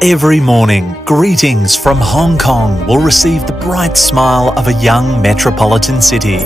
Every morning, greetings from Hong Kong will receive the bright smile of a young metropolitan city.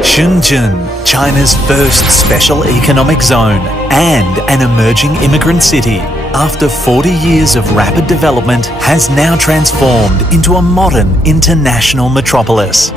Shenzhen, China's first special economic zone and an emerging immigrant city, after 40 years of rapid development, has now transformed into a modern international metropolis.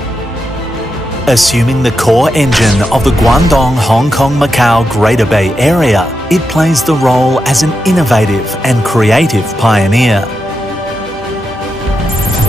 Assuming the core engine of the Guangdong Hong Kong Macau Greater Bay Area, it plays the role as an innovative and creative pioneer.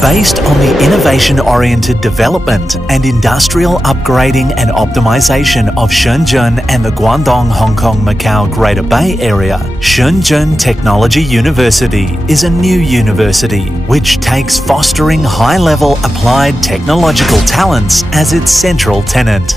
Based on the innovation-oriented development and industrial upgrading and optimization of Shenzhen and the Guangdong Hong Kong Macau Greater Bay Area, Shenzhen Technology University is a new university which takes fostering high-level applied technological talents as its central tenet.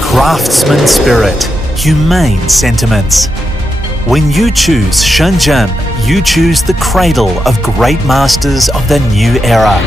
Craftsman spirit, humane sentiments, when you choose Shenzhen, you choose the cradle of great masters of the new era.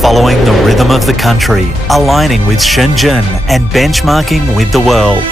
Following the rhythm of the country, aligning with Shenzhen and benchmarking with the world.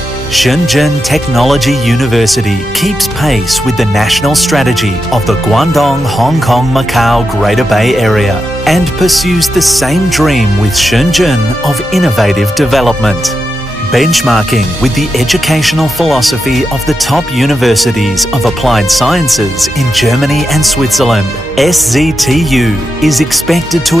Shenzhen Technology University keeps pace with the national strategy of the Guangdong Hong Kong Macau Greater Bay Area and pursues the same dream with Shenzhen of innovative development benchmarking with the educational philosophy of the top universities of applied sciences in Germany and Switzerland. SZTU is expected to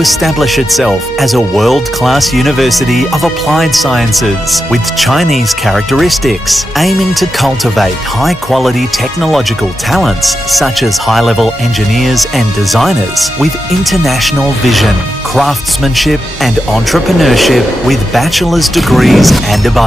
establish itself as a world-class university of applied sciences with Chinese characteristics, aiming to cultivate high-quality technological talents such as high-level engineers and designers with international vision, craftsmanship and entrepreneurship with bachelor's degrees and above.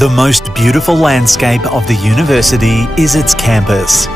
The most beautiful landscape of the university is its campus.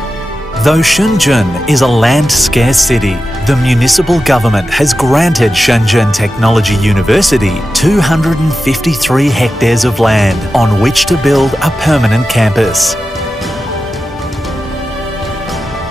Though Shenzhen is a land-scarce city, the municipal government has granted Shenzhen Technology University 253 hectares of land on which to build a permanent campus.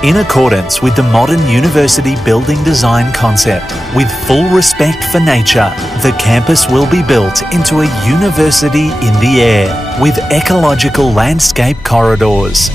In accordance with the modern university building design concept, with full respect for nature, the campus will be built into a university in the air with ecological landscape corridors.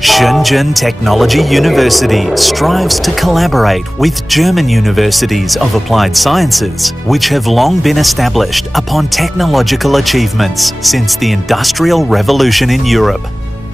Shenzhen Technology University strives to collaborate with German universities of applied sciences, which have long been established upon technological achievements since the Industrial Revolution in Europe.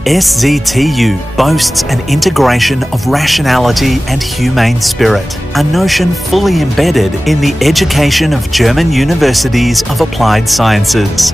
SZTU boasts an integration of rationality and humane spirit, a notion fully embedded in the education of German universities of applied sciences.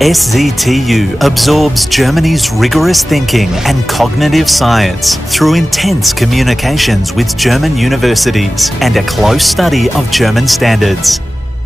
SZTU absorbs Germany's rigorous thinking and cognitive science through intense communications with German universities and a close study of German standards.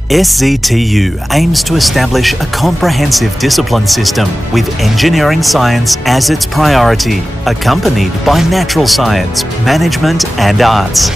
SZTU aims to establish a comprehensive discipline system with engineering science as its priority, accompanied by natural science, management and arts.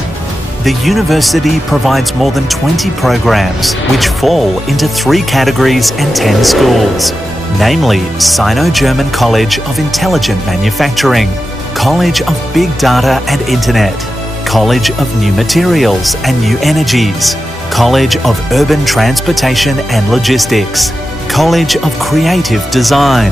The university provides more than 20 programs which fall into three categories and 10 schools, namely Sino-German College of Intelligent Manufacturing, College of Big Data and Internet, College of New Materials and New Energies, College of Urban Transportation and Logistics, College of Creative Design,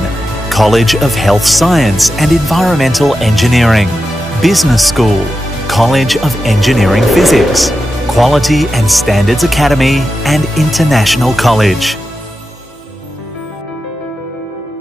College of Health Science and Environmental Engineering, Business School, College of Engineering Physics, Quality and Standards Academy, and International College.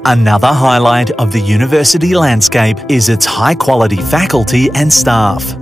Another highlight of the university landscape is its high-quality faculty and staff.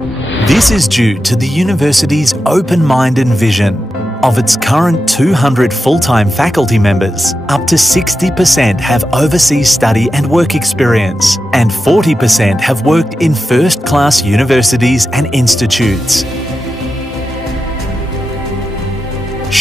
This is due to the university's open-minded vision. Of its current 200 full-time faculty members, up to 60% have overseas study and work experience, and 40% have worked in first-class universities and institutes.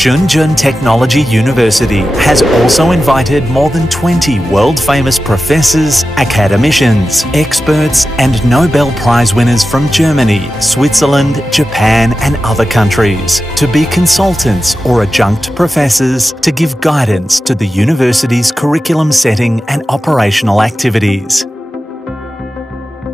Shenzhen Technology University has also invited more than 20 world-famous professors, academicians, experts and Nobel Prize winners from Germany, Switzerland, Japan and other countries to be consultants or adjunct professors to give guidance to the university's curriculum setting and operational activities.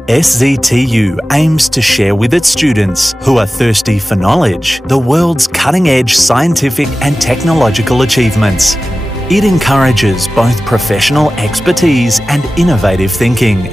SZTU aims to share with its students, who are thirsty for knowledge, the world's cutting-edge scientific and technological achievements. It encourages both professional expertise and innovative thinking.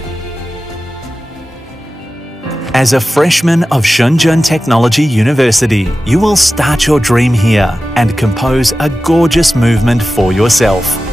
As a freshman of Shenzhen Technology University, you will start your dream here and compose a gorgeous movement for yourself.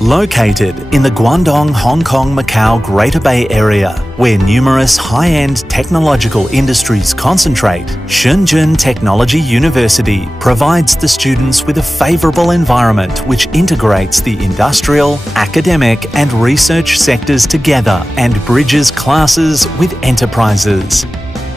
Located in the Guangdong, Hong Kong, Macau Greater Bay Area, where numerous high-end technological industries concentrate, Shenzhen Technology University provides the students with a favorable environment which integrates the industrial, academic and research sectors together and bridges classes with enterprises.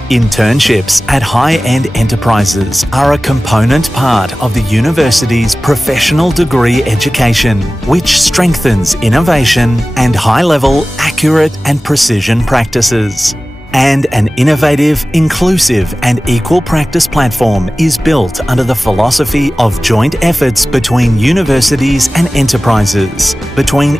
Internships at high-end enterprises are a component part of the university's professional degree education, which strengthens innovation and high-level, accurate and precision practices. And an innovative, inclusive and equal practice platform is built under the philosophy of joint efforts between universities and enterprises, between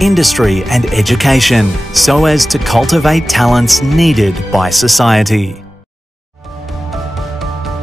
industry and education, so as to cultivate talents needed by society.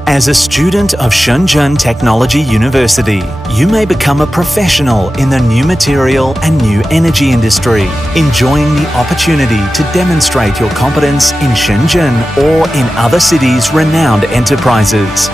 As a student of Shenzhen Technology University, you may become a professional in the new material and new energy industry, enjoying the opportunity to demonstrate your competence in Shenzhen or in other cities' renowned enterprises.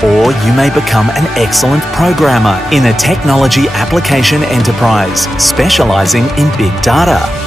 Or you may become an excellent programmer in a technology application enterprise specializing in big data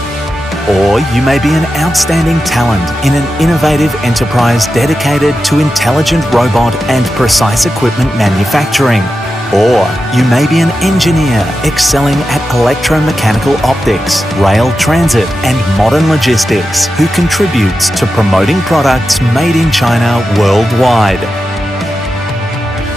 or you may be an outstanding talent in an innovative enterprise dedicated to intelligent robot and precise equipment manufacturing. Or you may be an engineer excelling at electromechanical optics, rail transit, and modern logistics who contributes to promoting products made in China worldwide.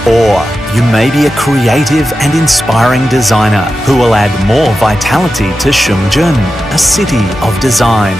Or you may be a creative and inspiring designer who will add more vitality to Shenzhen, a city of design.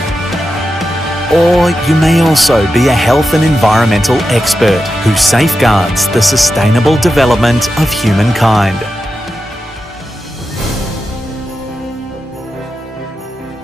Or you may also be a health and environmental expert who safeguards the sustainable development of humankind.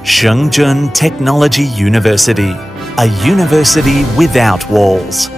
Shenzhen Technology University, a university without walls.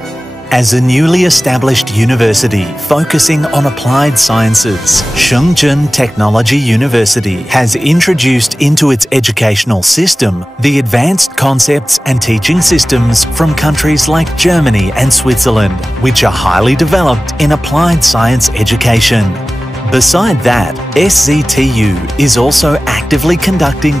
As a newly established university focusing on applied sciences, Shenzhen Technology University has introduced into its educational system the advanced concepts and teaching systems from countries like Germany and Switzerland, which are highly developed in applied science education. Beside that, SZTU is also actively conducting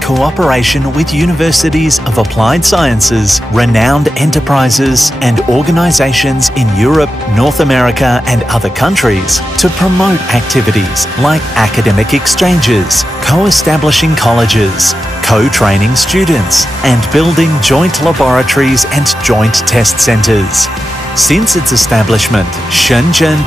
cooperation with universities of applied sciences, renowned enterprises, and organizations in Europe, North America, and other countries to promote activities like academic exchanges, co-establishing colleges, co-training students, and building joint laboratories and joint test centers. Since its establishment, Shenzhen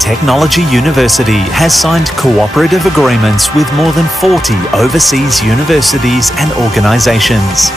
Technology University has signed cooperative agreements with more than 40 overseas universities and organizations.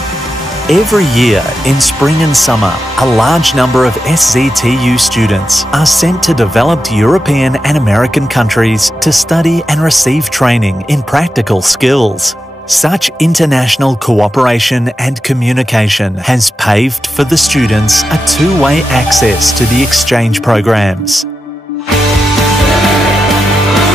Every year, in spring and summer, a large number of SZTU students are sent to developed European and American countries to study and receive training in practical skills. Such international cooperation and communication has paved for the students a two-way access to the exchange programs.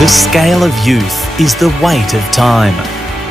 The scale of youth is the weight of time.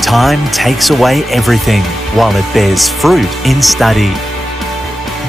Time takes away everything while it bears fruit in study.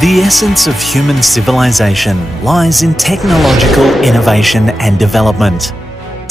The essence of human civilization lies in technological innovation and development.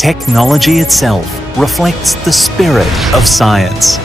Technology itself reflects the spirit of science.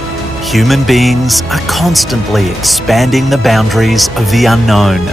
Human beings are constantly expanding the boundaries of the unknown.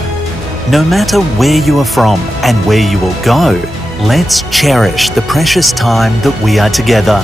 No matter where you are from and where you will go, let's cherish the precious time that we are together.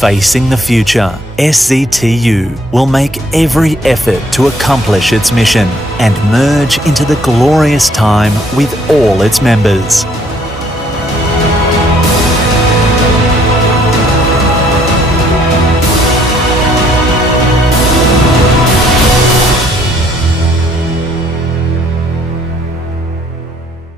Facing the future, SZTU will make every effort to accomplish its mission and merge into the glorious time with all its members.